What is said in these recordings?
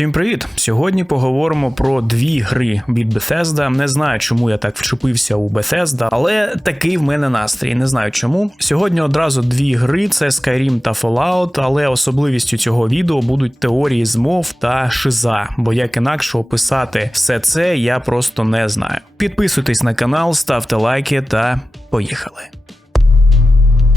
Всім привіт! Сьогодні поговоримо про дві гри від Bethesda. Не знаю, чому я так вчепився у Bethesda, але такий в мене настрій. Не знаю чому. Сьогодні одразу дві гри: це Skyrim та Fallout, але особливістю цього відео будуть теорії змов та шиза, бо як інакше описати все це я просто не знаю. Підписуйтесь на канал, ставте лайки та поїхали.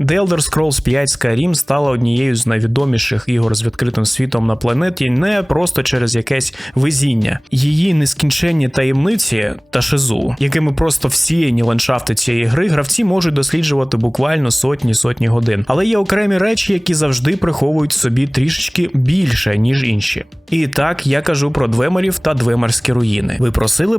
The Elder Scrolls 5 Skyrim стала однією з найвідоміших ігор з відкритим світом на планеті не просто через якесь везіння. Її нескінченні таємниці та шизу, якими просто всіяні ландшафти цієї гри, гравці можуть досліджувати буквально сотні сотні годин. Але є окремі речі, які завжди приховують собі трішечки більше, ніж інші. І так я кажу про двемерів та двемерські руїни. Ви просили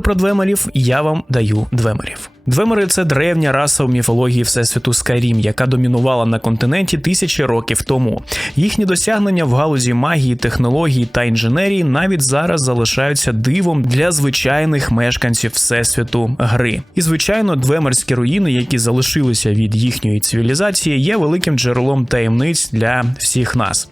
про двемерів, я вам даю двемерів. Двемери це древня раса у міфології Всесвіту Skyrim, яка домінувала на континенті тисячі років тому. Їхні досягнення в галузі магії, технології та інженерії навіть зараз залишаються дивом для звичайних мешканців всесвіту гри. І звичайно, двемерські руїни, які залишилися від їхньої цивілізації, є великим джерелом таємниць для всіх нас.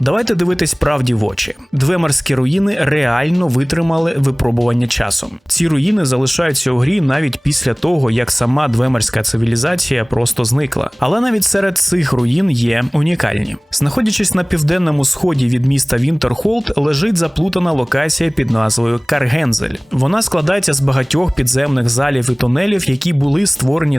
Давайте дивитись правді в очі. Двемарські руїни реально витримали випробування часом. Ці руїни залишаються у грі навіть після того, як сама двемарська цивілізація просто зникла. Але навіть серед цих руїн є унікальні. Знаходячись на південному сході від міста Вінтерхолд, лежить заплутана локація під назвою Каргензель. Вона складається з багатьох підземних залів і тунелів, які були створені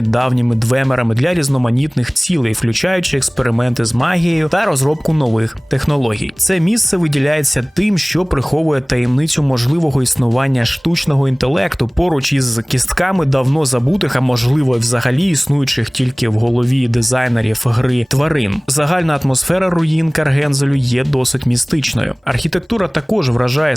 давніми двемерами для різноманітних цілей, включаючи експерименти з магією та розробку нових технологій технологій. Це місце виділяється тим, що приховує таємницю можливого існування штучного інтелекту поруч із кістками давно забутих, а можливо, взагалі існуючих тільки в голові дизайнерів гри тварин. Загальна атмосфера руїн Каргензелю є досить містичною. Архітектура також вражає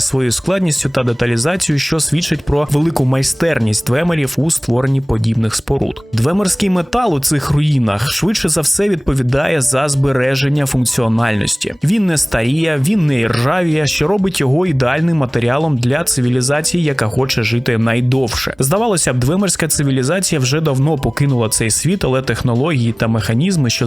своєю складністю та деталізацією, що свідчить про велику майстерність двемерів у створенні подібних споруд. Двемерський метал у цих руїнах швидше за все відповідає за збереження функціональності. Він не старіє, він не ржавіє, що робить його ідеальним матеріалом для цивілізації, яка хоче жити найдовше. Здавалося б, двимерська цивілізація вже давно покинула цей світ, але технології та механізми, що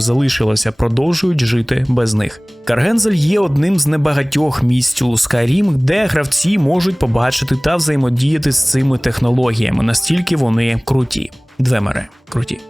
залишилися, продовжують жити без них. Каргензель є одним з небагатьох місць у Skyrim, де гравці можуть побачити та взаємодіяти з цими технологіями, настільки вони круті. Двемери круті,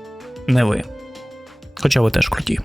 не ви. Хоча ви теж круті.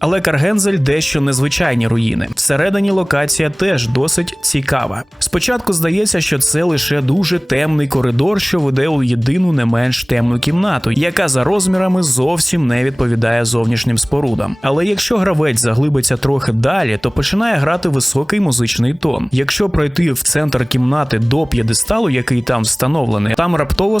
Але Каргензель дещо незвичайні руїни. Всередині локація теж досить цікава. Спочатку здається, що це лише дуже темний коридор, що веде у єдину не менш темну кімнату, яка за розмірами зовсім не відповідає зовнішнім спорудам. Але якщо гравець заглибиться трохи далі, то починає грати високий музичний тон. Якщо пройти в центр кімнати до п'єдесталу, який там встановлений, там раптово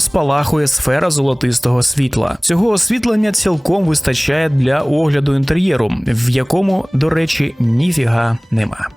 спалахує сфера золотистого світла. Цього освітлення цілком вистачає для огляду інтер'єру в якому, до речі, ніфіга нема.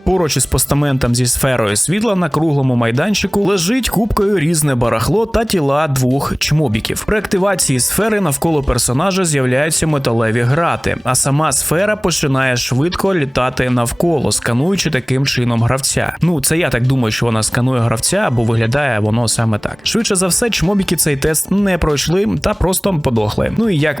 Поруч із постаментом зі сферою світла на круглому майданчику лежить кубкою різне барахло та тіла двох чмобіків. При активації сфери навколо персонажа з'являються металеві грати, а сама сфера починає швидко літати навколо, скануючи таким чином гравця. Ну це я так думаю, що вона сканує гравця, бо виглядає воно саме так. Швидше за все, чмобіки цей тест не пройшли та просто подохли. Ну і як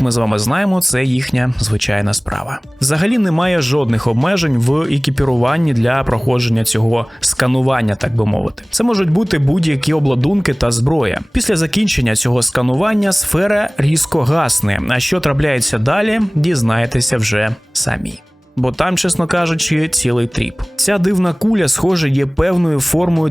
ми з вами знаємо, це їхня звичайна справа. Взагалі немає жодних обмежень в екіпіруванні для проходження цього сканування, так би мовити. Це можуть бути будь-які обладунки та зброя. Після закінчення цього сканування сфера різко гасне. А що трапляється далі, дізнаєтеся вже самі бо там, чесно кажучи, цілий тріп. Ця дивна куля, схоже, є певною формою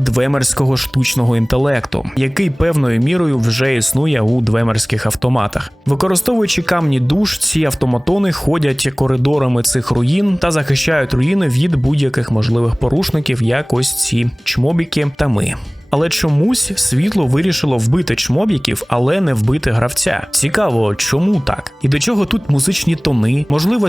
двемерського штучного інтелекту, який певною мірою вже існує у двемерських автоматах. Використовуючи камні душ, ці автоматони ходять коридорами цих руїн та захищають руїни від будь-яких можливих порушників, як ось ці чмобіки та ми але чомусь світло вирішило вбити чмобіків, але не вбити гравця. Цікаво, чому так? І до чого тут музичні тони? Можливо,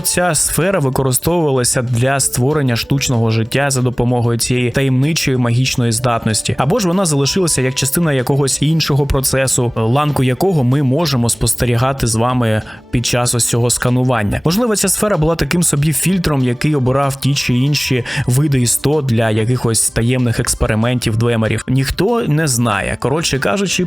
ця сфера використовувалася для створення штучного життя за допомогою цієї таємничої магічної здатності, або ж вона залишилася як частина якогось іншого процесу, ланку якого ми можемо спостерігати з вами під час ось цього сканування. Можливо, ця сфера була таким собі фільтром, який обирав ті чи інші види істот для якихось таємних експериментів двемерів ніхто не знає. Коротше кажучи,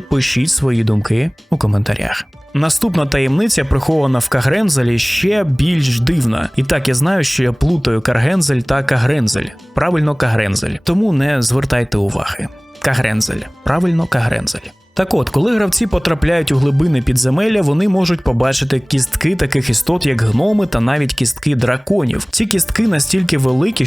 пишіть свої думки у коментарях. Наступна таємниця, прихована в Кагрензелі, ще більш дивна. І так я знаю, що я плутаю Каргензель та Кагрензель. Правильно, Кагрензель. Тому не звертайте уваги. Кагрензель. Правильно, Кагрензель. Так от, коли гравці потрапляють у глибини підземелля, вони можуть побачити кістки таких істот, як гноми та навіть кістки драконів. Ці кістки настільки великі,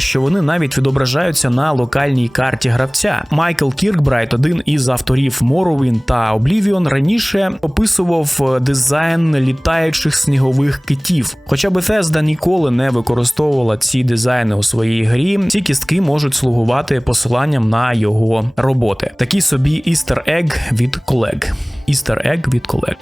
що вони навіть відображаються на локальній карті гравця. Майкл Кіркбрайт, один із авторів Morrowind та Oblivion, раніше описував дизайн літаючих снігових китів. Хоча Bethesda ніколи не використовувала ці дизайни у своїй грі, ці кістки можуть слугувати посиланням на його роботи. Такі собі істер Egg колег. Істер Ег від колег.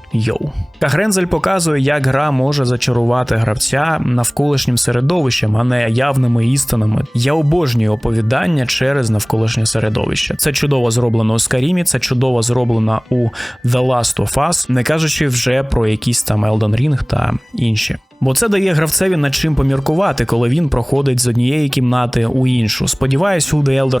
Йоу. Кагрензель показує, як гра може зачарувати гравця навколишнім середовищем, а не явними істинами. Я обожнюю оповідання через навколишнє середовище. Це чудово зроблено у Скарімі, це чудово зроблено у The Last of Us, не кажучи вже про якісь там Elden Ring та інші. Бо це дає гравцеві над чим поміркувати, коли він проходить з однієї кімнати у іншу. Сподіваюсь, у The Elder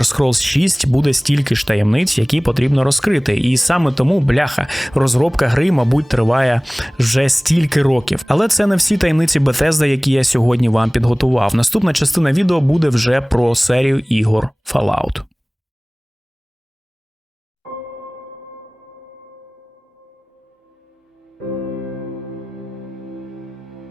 Scrolls 6 буде стільки ж таємниць, які потрібно розкрити. І саме тому, бляха, розробка гри, мабуть, триває вже стільки років. Але це не всі таємниці Bethesda, які я сьогодні вам підготував. Наступна частина відео буде вже про серію ігор Fallout.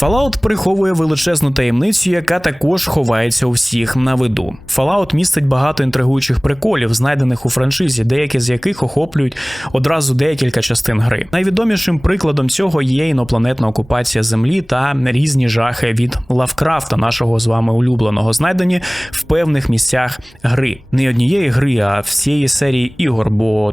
Fallout приховує величезну таємницю, яка також ховається у всіх на виду. Fallout містить багато інтригуючих приколів, знайдених у франшизі, деякі з яких охоплюють одразу декілька частин гри. Найвідомішим прикладом цього є інопланетна окупація Землі та різні жахи від Лавкрафта, нашого з вами улюбленого, знайдені в певних місцях гри. Не однієї гри, а всієї серії ігор, бо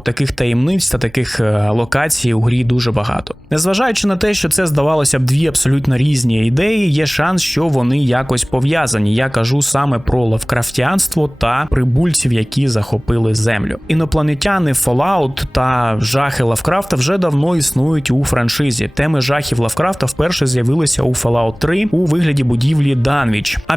таких таємниць та таких е, локацій у грі дуже багато. Незважаючи на те, що це здавалося б дві абсолютно різні різні ідеї, є шанс, що вони якось пов'язані. Я кажу саме про лавкрафтянство та прибульців, які захопили землю. Інопланетяни, Fallout та жахи Лавкрафта вже давно існують у франшизі. Теми жахів Лавкрафта вперше з'явилися у Fallout 3 у вигляді будівлі Данвіч, а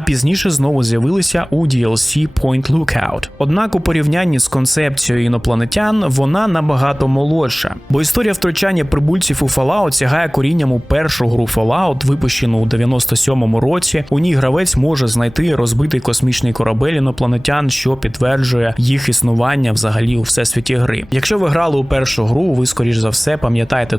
пізніше знову з'явилися у DLC Point Lookout. Однак у порівнянні з концепцією інопланетян вона набагато молодша, бо історія втручання прибульців у Fallout сягає корінням у першу гру Fallout, випущену у 97-му році. У ній гравець може знайти розбитий космічний корабель інопланетян, що підтверджує їх існування взагалі у всесвіті гри. Якщо ви грали у першу гру, ви скоріш за все пам'ятаєте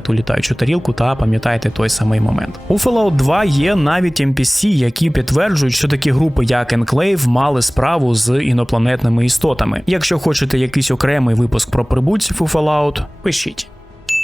ту літаючу тарілку та пам'ятаєте той самий момент. У Fallout 2 є навіть NPC, які підтверджують, що такі групи, як Enclave, мали справу з інопланетними істотами. Якщо хочете якийсь окремий випуск про прибульців у Fallout, пишіть.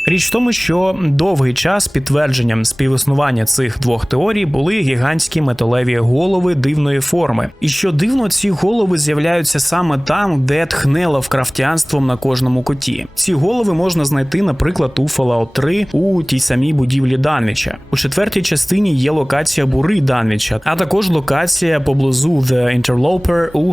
Річ в тому, що довгий час підтвердженням співіснування цих двох теорій були гігантські металеві голови дивної форми. І що дивно, ці голови з'являються саме там, де тхне лавкрафтянством на кожному куті. Ці голови можна знайти, наприклад, у Fallout 3 у тій самій будівлі Данвіча. У четвертій частині є локація бури Данвіча, а також локація поблизу The Interloper у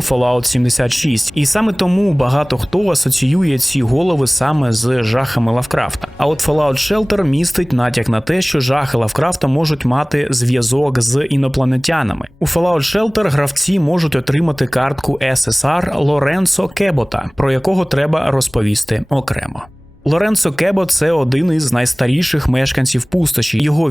Fallout 76. І саме тому багато хто асоціює ці голови саме з жахами Лавкрафта. А от Fallout Shelter містить натяк на те, що жахи Лавкрафта можуть мати зв'язок з інопланетянами. У Fallout Shelter гравці можуть отримати картку SSR Лоренцо Кебота, про якого треба розповісти окремо. Лоренцо Кебо це один із найстаріших мешканців пустоші. Його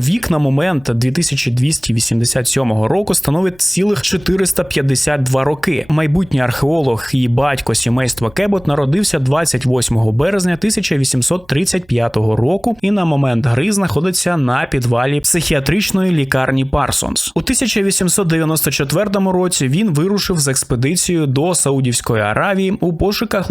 вік на момент 2287 року становить цілих 452 роки. Майбутній археолог і батько сімейства Кебот народився 28 березня 1835 року і на момент гри знаходиться на підвалі психіатричної лікарні Парсонс. У 1894 році він вирушив з експедицією до Саудівської Аравії у пошуках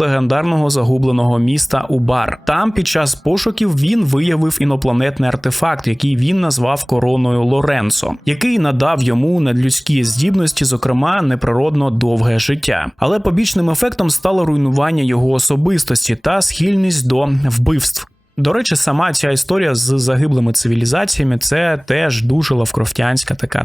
легендарного загубленого міста Убар. Там під час пошуків він виявив інопланетний артефакт, який він назвав короною Лоренцо, який надав йому надлюдські здібності, зокрема неприродно довге життя. Але побічним ефектом стало руйнування його особистості та схильність до вбивств. До речі, сама ця історія з загиблими цивілізаціями це теж дуже лавкрофтянська така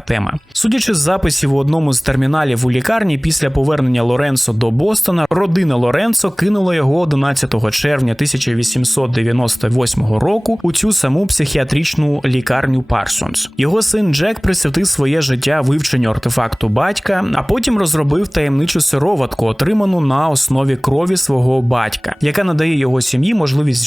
тема. Судячи з записів у одному з терміналів у лікарні, після повернення Лоренцо до Бостона, родина Лоренцо кинула його 11 червня 1898 року у цю саму психіатричну лікарню Парсонс. Його син Джек присвятив своє життя вивченню артефакту батька, а потім розробив таємничу сироватку, отриману на основі крові свого батька, яка надає його сім'ї можливість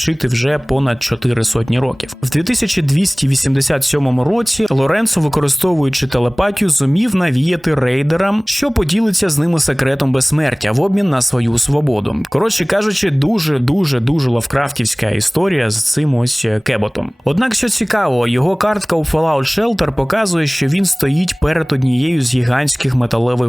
жити вже понад 4 сотні років. В 2287 році Лоренцо, використовуючи телепатію, зумів навіяти рейдерам, що поділиться з ними секретом безсмертя в обмін на свою свободу. Коротше кажучи, дуже дуже дуже лавкрафтівська історія з цим ось е, кеботом. Однак, що цікаво, його картка у Fallout Shelter показує, що він стоїть перед однією з гігантських металевих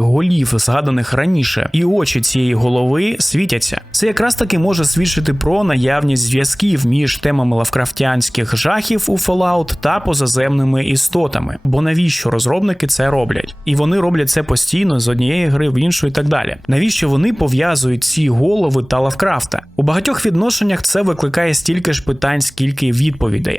голів, згаданих раніше, і очі цієї голови світяться. Це якраз таки може свідчити про наявність зв'язків між темами лавкрафтянських жахів у Fallout та позаземними істотами. Бо навіщо розробники це роблять? І вони роблять це постійно з однієї гри в іншу і так далі. Навіщо вони пов'язують ці голови та Лавкрафта? У багатьох відношеннях це викликає стільки ж питань, скільки відповідей.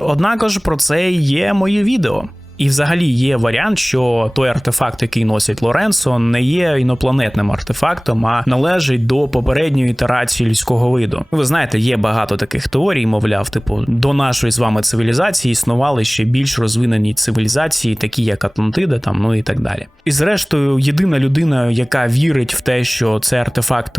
Однак ж про це є моє відео. І взагалі є варіант, що той артефакт, який носить Лоренцо, не є інопланетним артефактом, а належить до попередньої ітерації людського виду. Ви знаєте, є багато таких теорій, мовляв, типу, до нашої з вами цивілізації існували ще більш розвинені цивілізації, такі як Атлантида, там ну і так далі. І зрештою, єдина людина, яка вірить в те, що цей артефакт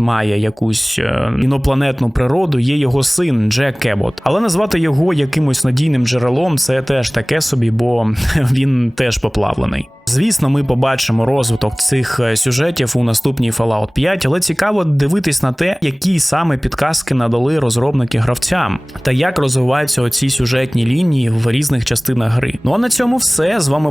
має якусь е, інопланетну природу, є його син Джек Кебот. Але назвати його якимось надійним джерелом це теж таке собі, бо він теж поплавлений. Звісно, ми побачимо розвиток цих е, сюжетів у наступній Fallout 5, але цікаво дивитись на те, які саме підказки надали розробники гравцям, та як розвиваються оці сюжетні лінії в різних частинах гри. Ну а на цьому все. З вами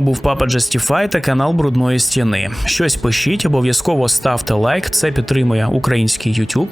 був Папа Justify та канал Брудної Стіни. Щось пишіть, обов'язково ставте лайк, це підтримує український YouTube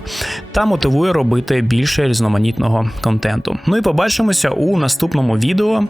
та мотивує робити більше різноманітного контенту. Ну і побачимося у наступному відео.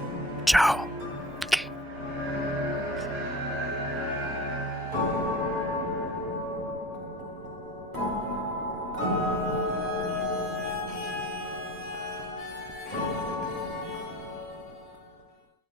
Чао!